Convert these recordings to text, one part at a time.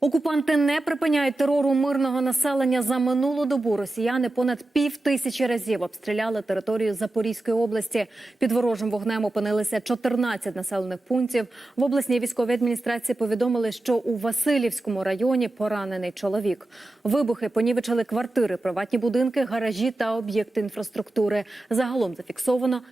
Окупанти не припиняють терору мирного населення за минулу добу. Росіяни понад пів тисячі разів обстріляли територію Запорізької області. Під ворожим вогнем опинилися 14 населених пунктів. В обласній військовій адміністрації повідомили, що у Васильівському районі поранений чоловік. Вибухи понівечили квартири, приватні будинки, гаражі та об'єкти інфраструктури. Загалом зафіксовано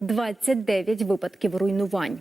29 випадків руйнувань.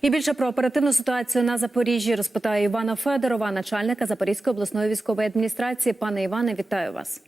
І більше про оперативну ситуацію на Запоріжжі розпитає Івана Федорова, начальника Запорізької обласної військової адміністрації. Пане Іване, вітаю вас.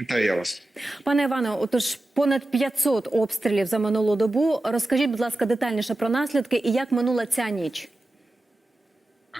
Вітаю вас. Пане Іване, отож понад 500 обстрілів за минулу добу. Розкажіть, будь ласка, детальніше про наслідки і як минула ця ніч.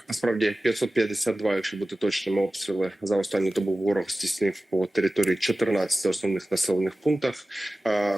Насправді 552, якщо бути точними, обстріли за останню добу ворог здійснив по території 14 основних населених пунктах.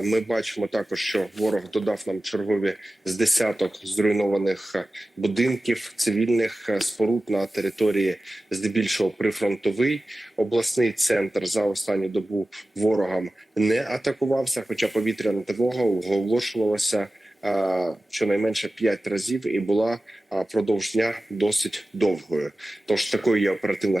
Ми бачимо також, що ворог додав нам чергові з десяток зруйнованих будинків, цивільних споруд на території, здебільшого прифронтовий обласний центр за останню добу ворогам не атакувався, хоча повітряна тривога оголошувалася. Е, Щонайменше п'ять разів і була а, продовж дня досить довгою. Тож такою є оперативна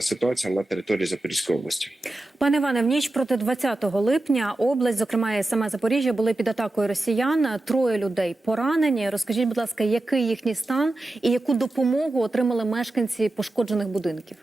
ситуація на території Запорізької області. Пане Іване, в ніч проти 20 липня область, зокрема і саме Запоріжжя, були під атакою росіян. Троє людей поранені. Розкажіть, будь ласка, який їхній стан і яку допомогу отримали мешканці пошкоджених будинків?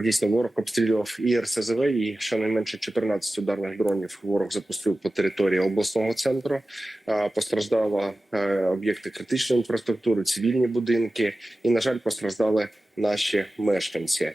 Дійсно, ворог обстрілював і РСЗВ, і щонайменше 14 ударних дронів ворог запустив по території обласного центру. Постраждали е, об'єкти критичної інфраструктури, цивільні будинки, і на жаль, постраждали наші мешканці.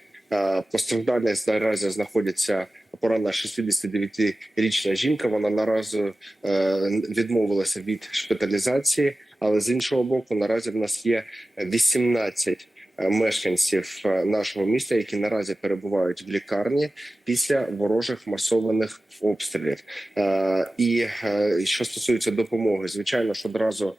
Постраждалі наразі знаходяться поранена 69-річна жінка. Вона наразі е, відмовилася від шпиталізації, але з іншого боку, наразі в нас є 18 е, мешканців е, нашого міста, які наразі перебувають в лікарні після ворожих масованих обстрілів. Е, І е, що стосується допомоги, звичайно ж одразу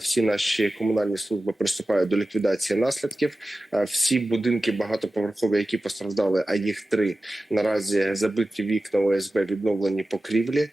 всі наші комунальні служби приступають до ліквідації наслідків. Всі будинки багатоповерхові, які постраждали, а їх три наразі забиті вікна ОСБ, відновлені покрівлі.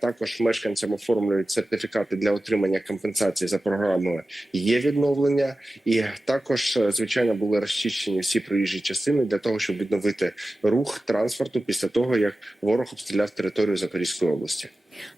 Також мешканцям оформлюють сертифікати для отримання компенсації за програмою. Є відновлення, і також звичайно були розчищені всі проїжджі частини для того, щоб відновити рух транспорту після того, як ворог обстріляв територію Запорізької області.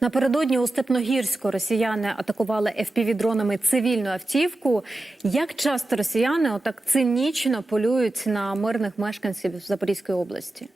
Напередодні у Степногірську росіяни атакували FPV-дронами цивільну автівку. Як часто росіяни отак цинічно полюють на мирних мешканців Запорізької області?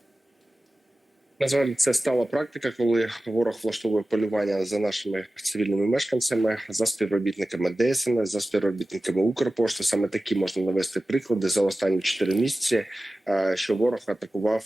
Насправді це стала практика, коли ворог влаштовує полювання за нашими цивільними мешканцями, за співробітниками ДСНС, за співробітниками Укрпошти. Саме такі можна навести приклади за останні чотири місяці, е, що ворог атакував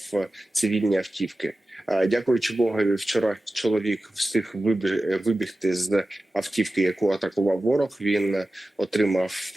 цивільні автівки. Е, Дякуючи Богові, вчора чоловік встиг вибі- вибігти з автівки, яку атакував ворог. Він отримав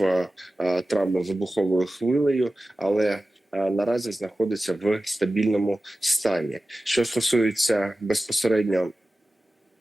е, травми вибуховою хвилею, але наразі знаходиться в стабільному стані. Що стосується безпосередньо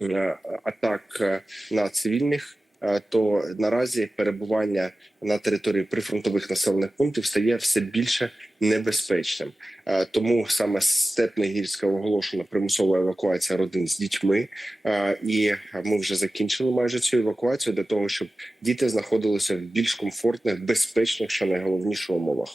е, атак е, на цивільних. е, То наразі перебування на території прифронтових населених пунктів стає все більше небезпечним. Е, Тому саме Степногірська оголошена примусова евакуація родин з дітьми, Е, і ми вже закінчили майже цю евакуацію для того, щоб діти знаходилися в більш комфортних, безпечних, що найголовніше умовах.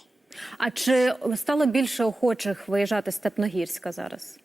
А чи стало більше охочих виїжджати з Степногірська зараз?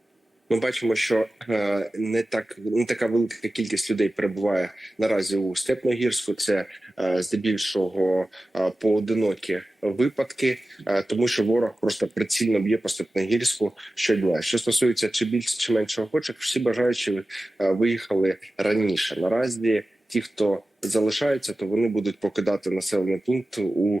Ми бачимо, що е, не так не така велика кількість людей перебуває наразі у Степногірську. Це е, здебільшого е, поодинокі випадки, тому що ворог просто прицільно б'є по Степногірську щодня. Що стосується чи більше чи менше охочих, всі бажаючі виїхали раніше. Наразі ті, хто залишаються, то вони будуть покидати населений пункт у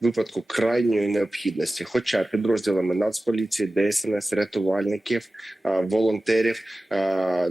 випадку крайньої необхідності. Хоча підрозділами Нацполіції, ДСНС, рятувальників, волонтерів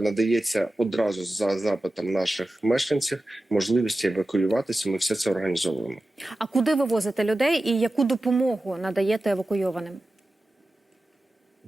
надається одразу за запитом наших мешканців можливість евакуюватися. Ми все це організовуємо. А куди ви возите людей і яку допомогу надаєте евакуйованим?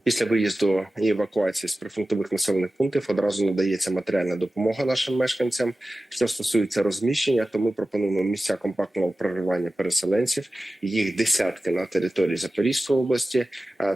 Після виїзду і евакуації з прифронтових населених пунктів одразу надається матеріальна допомога нашим мешканцям. Що стосується розміщення, то ми пропонуємо місця компактного проживання переселенців. Їх десятки на території Запорізької області.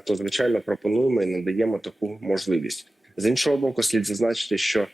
То звичайно пропонуємо і надаємо таку можливість. З іншого боку, слід зазначити, що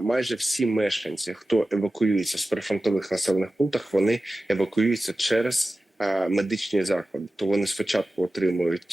майже всі мешканці, хто евакуюється з прифронтових населених пунктах, вони евакуюються через медичні заклади. То вони спочатку отримують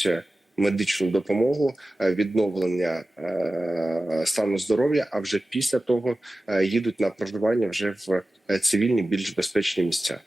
медичну допомогу, е, відновлення е, стану здоров'я, а вже після того е, їдуть на проживання вже в цивільні більш безпечні місця.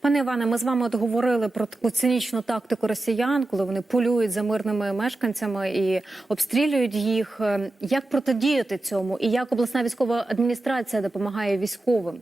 Пане Іване, ми з вами от говорили про таку цинічну тактику росіян, коли вони полюють за мирними мешканцями і обстрілюють їх. Як протидіяти цьому, і як обласна військова адміністрація допомагає військовим?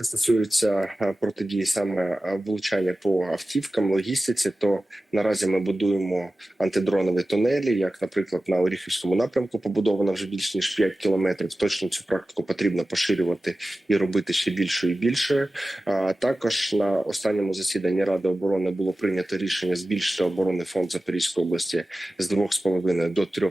Це стосується е, протидії саме е, влучання по автівкам, логістиці. То наразі ми будуємо антидронові тунелі, як, наприклад, на Оріхівському напрямку побудовано вже більш ніж 5 кілометрів. Точно цю практику потрібно поширювати і робити ще більшою і більшою. А також на останньому засіданні Ради оборони було прийнято рішення збільшити оборонний фонд Запорізької області з 2,5 до 3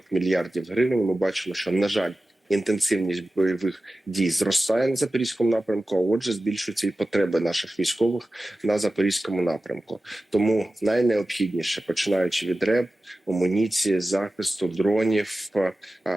мільярдів гривень. Ми бачимо, що на жаль. Інтенсивність бойових дій зростає на запорізькому напрямку. А отже, збільшуються і потреби наших військових на запорізькому напрямку. Тому найнеобхідніше, починаючи від РЕБ, амуніції, захисту, дронів,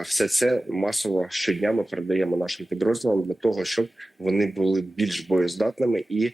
все це масово щодня ми передаємо нашим підрозділам для того, щоб вони були більш боєздатними і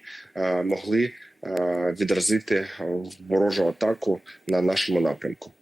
могли відразити ворожу атаку на нашому напрямку.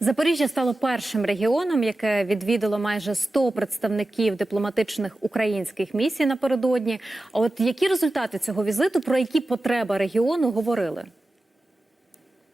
Запоріжжя стало першим регіоном, яке відвідало майже 100 представників дипломатичних українських місій напередодні. А от які результати цього візиту, про які потреби регіону говорили?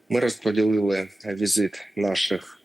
Ми розподілили візит наших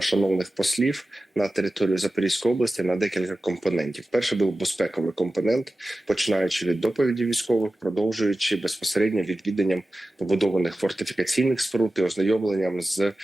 шановних послів на територію Запорізької області на декілька компонентів. Перший був безпековий компонент, починаючи від доповіді військових, продовжуючи безпосередньо відвіданням побудованих фортифікаційних споруд і ознайомленням з е,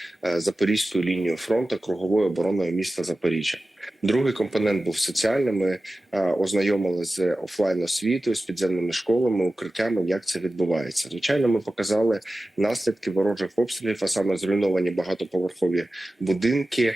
запорізькою лінією фронту круговою обороною міста Запоріжжя. Другий компонент був соціальним. Ми е, ознайомили з офлайн освітою, з підземними школами, укриттями, як це відбувається. Звичайно, ми показали наслідки ворожих обстрілів, а саме зруйновані багатоповерхові будинки.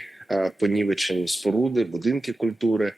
Понівечені споруди, будинки культури.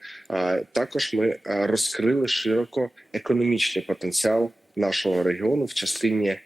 Також ми розкрили широко економічний потенціал нашого регіону в частині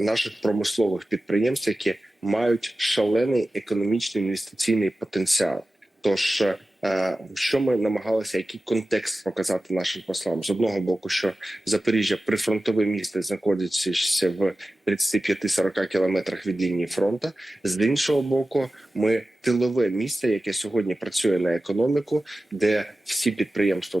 наших промислових підприємств, які мають шалений економічний інвестиційний потенціал. Тож, е, що ми намагалися, який контекст показати нашим послам з одного боку, що Запоріжжя прифронтове місто знаходиться в 35-40 кілометрах від лінії фронту. З іншого боку, ми тилове місце, яке сьогодні працює на економіку, де всі підприємства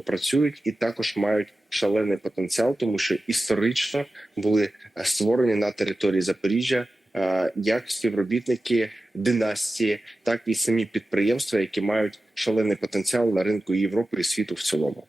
працюють і також мають шалений потенціал, тому що історично були створені на території Запоріжжя як співробітники династії, так і самі підприємства, які мають шалений потенціал на ринку Європи і світу в цілому.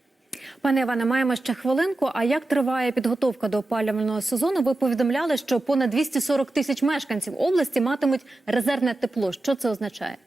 Пане Іване, маємо ще хвилинку. А як триває підготовка до опалювального сезону? Ви повідомляли, що понад 240 тисяч мешканців області матимуть резервне тепло. Що це означає?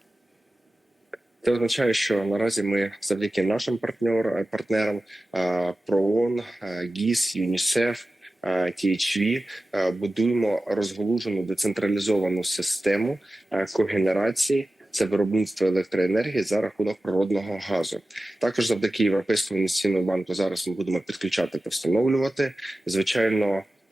Це означає, що наразі ми завдяки нашим партнер, партнерам е, ПРООН, е, ГІС, ЮНІСЕФ. Е, THV, е, будуємо розгалужену децентралізовану систему е, когенерації. Це виробництво електроенергії за рахунок природного газу. Також завдяки Європейському інвестиційному банку зараз ми будемо підключати та встановлювати. Звичайно,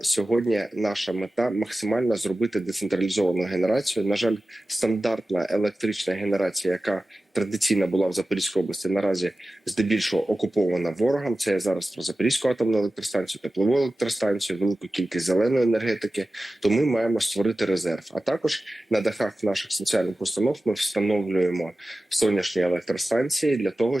сьогодні наша мета максимально зробити децентралізовану генерацію. На жаль, стандартна електрична генерація, яка традиційно була в Запорізькій області, наразі здебільшого окупована ворогом. Це зараз про Запорізьку атомну електростанцію, теплову електростанцію, велику кількість зеленої енергетики. То ми маємо створити резерв. А також на дахах наших соціальних установ ми встановлюємо сонячні електростанції для того,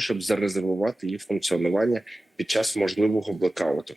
щоб зарезервувати їх функціонування під час можливого блекауту.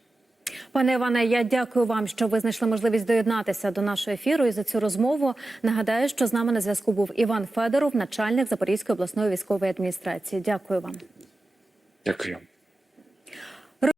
Пане Іване, я дякую вам, що ви знайшли можливість доєднатися до нашого ефіру і за цю розмову. Нагадаю, що з нами на зв'язку був Іван Федоров, начальник Запорізької обласної військової адміністрації. Дякую вам. Дякую.